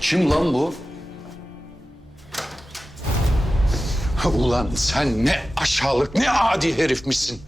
Kim lan bu? Ulan sen ne aşağılık, ne adi herifmişsin.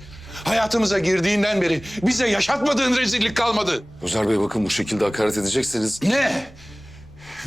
Hayatımıza girdiğinden beri bize yaşatmadığın rezillik kalmadı. Özer Bey bakın bu şekilde hakaret edecekseniz... Ne?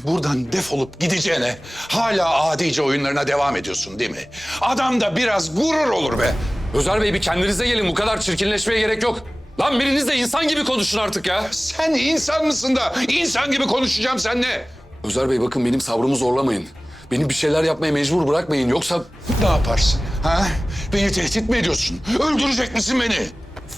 Buradan defolup gideceğine hala adice oyunlarına devam ediyorsun değil mi? Adamda biraz gurur olur be. Özer Bey bir kendinize gelin bu kadar çirkinleşmeye gerek yok. Lan biriniz de insan gibi konuşun artık ya. Sen insan mısın da insan gibi konuşacağım seninle. Özer Bey bakın benim sabrımı zorlamayın. Beni bir şeyler yapmaya mecbur bırakmayın yoksa... Ne yaparsın? Ha? Beni tehdit mi ediyorsun? Öldürecek misin beni?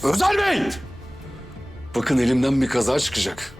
Özer Bey! Bakın elimden bir kaza çıkacak.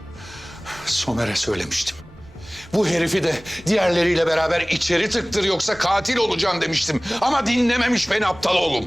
Somer'e söylemiştim. Bu herifi de diğerleriyle beraber içeri tıktır yoksa katil olacağım demiştim. Ama dinlememiş beni aptal oğlum.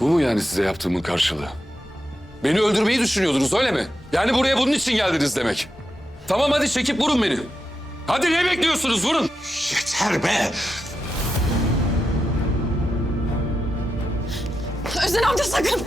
Bu mu yani size yaptığımın karşılığı? Beni öldürmeyi düşünüyordunuz öyle mi? Yani buraya bunun için geldiniz demek. Tamam hadi çekip vurun beni. Hadi ne bekliyorsunuz vurun. Yeter be! Özen amca sakın.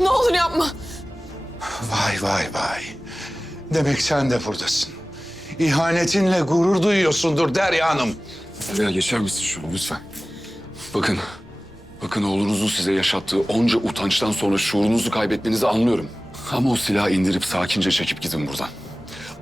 Ne olur yapma. Vay vay vay. Demek sen de buradasın. İhanetinle gurur duyuyorsundur Derya Hanım. Buraya geçer misin şunu lütfen? Bakın, bakın oğlunuzun size yaşattığı onca utançtan sonra şuurunuzu kaybetmenizi anlıyorum. Ama o silahı indirip sakince çekip gidin buradan.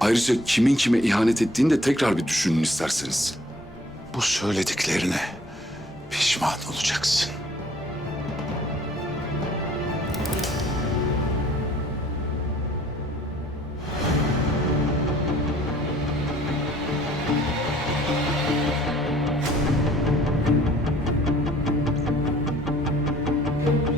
Ayrıca kimin kime ihanet ettiğini de tekrar bir düşünün isterseniz. Bu söylediklerine pişman olacaksın.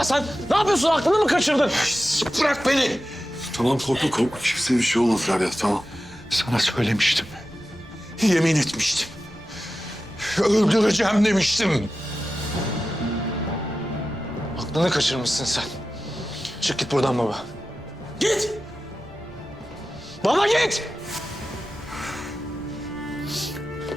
Ya sen? Ne yapıyorsun? Aklını mı kaçırdın? Bırak beni! Tamam korkma korkma. Kimseye bir şey olmaz Rabia tamam. Sana söylemiştim. Yemin etmiştim. Öldüreceğim demiştim. Aklını kaçırmışsın sen. Çık git buradan baba. Git! Baba git!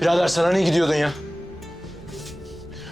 Birader sen hani gidiyordun ya?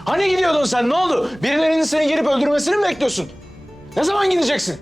Hani gidiyordun sen? Ne oldu? Birilerinin seni gelip öldürmesini mi bekliyorsun? Ne zaman gideceksin?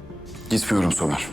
Gitmiyorum Somer.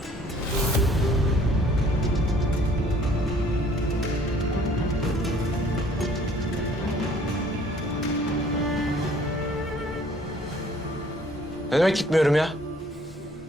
Ne demek gitmiyorum ya?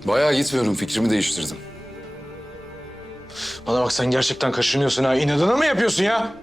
Bayağı gitmiyorum fikrimi değiştirdim. Bana bak sen gerçekten kaşınıyorsun ha. İnadına mı yapıyorsun ya?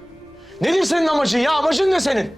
Nedir senin amacın ya? Amacın ne senin?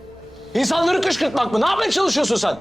İnsanları kışkırtmak mı? Ne yapmaya çalışıyorsun sen?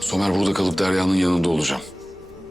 Somer burada kalıp Derya'nın yanında olacağım.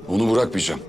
Onu bırakmayacağım.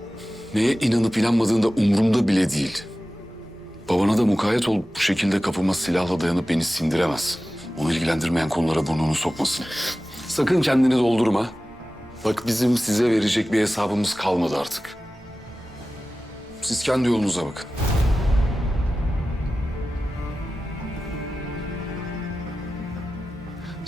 Neye inanıp inanmadığında umurumda bile değil. Babana da mukayyet ol bu şekilde kapıma silahla dayanıp beni sindiremez. Onu ilgilendirmeyen konulara burnunu sokmasın. Sakın kendini doldurma. Bak bizim size verecek bir hesabımız kalmadı artık. Siz kendi yolunuza bakın.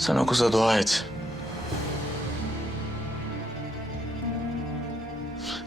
Sen o kıza dua et.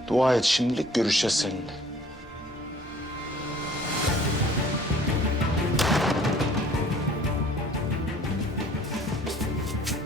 Dua et şimdilik görüşeceğiz seninle.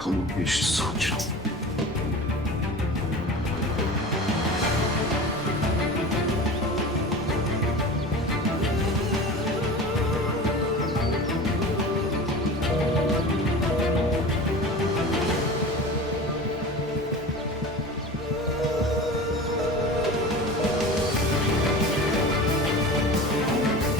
Tamam geçti sakin ol.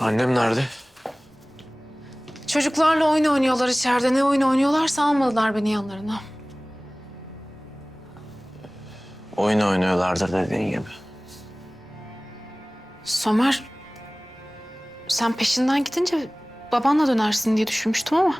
Annem nerede? Çocuklarla oyun oynuyorlar içeride. Ne oyun oynuyorlarsa almadılar beni yanlarına. Oyun oynuyorlardır dediğin gibi. Somer, sen peşinden gidince babanla dönersin diye düşünmüştüm ama.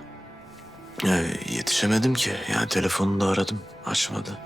Ya, yetişemedim ki. Yani telefonunu da aradım. Açmadı.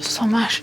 Somer.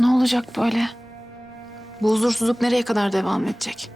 Ne olacak böyle? Bu huzursuzluk nereye kadar devam edecek?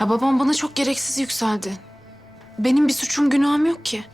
Ya babam bana çok gereksiz yükseldi. Benim bir suçum günahım yok ki.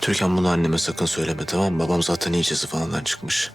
Türkan bunu anneme sakın söyleme tamam mı? Babam zaten iyice zıvanadan çıkmış.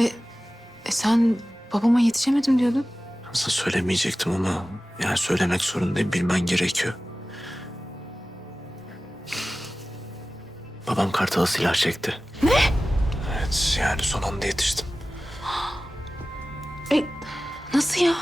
E, e sen babama yetişemedim diyordun. Sana söylemeyecektim ama yani söylemek zorundayım. Bilmen gerekiyor. Babam kartala silah çekti. Ne? Evet yani son anda yetiştim. E, nasıl ya?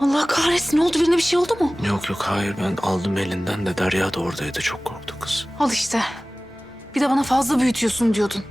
Allah kahretsin ne oldu birine bir şey oldu mu? Yok yok hayır ben aldım elinden de Derya da oradaydı. Çok korktu kız. Al işte. Bir de bana fazla büyütüyorsun diyordun.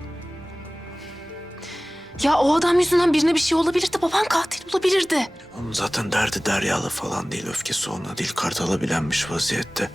Ya o adam yüzünden birine bir şey olabilirdi. Baban katil olabilirdi. Onun zaten derdi Derya'lı falan değil. Öfkesi ona değil. Kartala bilenmiş vaziyette.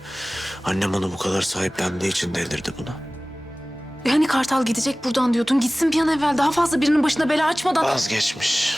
Annem onu bu kadar sahiplendiği için delirdi buna. E hani Kartal gidecek buradan diyordun. Gitsin bir an evvel daha fazla birinin başına bela açmadan. Vazgeçmiş.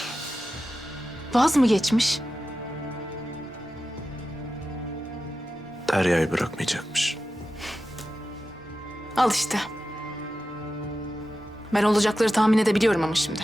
Vaz mı geçmiş? Derya'yı bırakmayacakmış. Al işte. Ben olacakları tahmin edebiliyorum ama şimdi.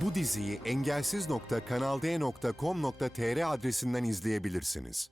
Bu diziyi engelsiz.kanalde.com.tr adresinden izleyebilirsiniz.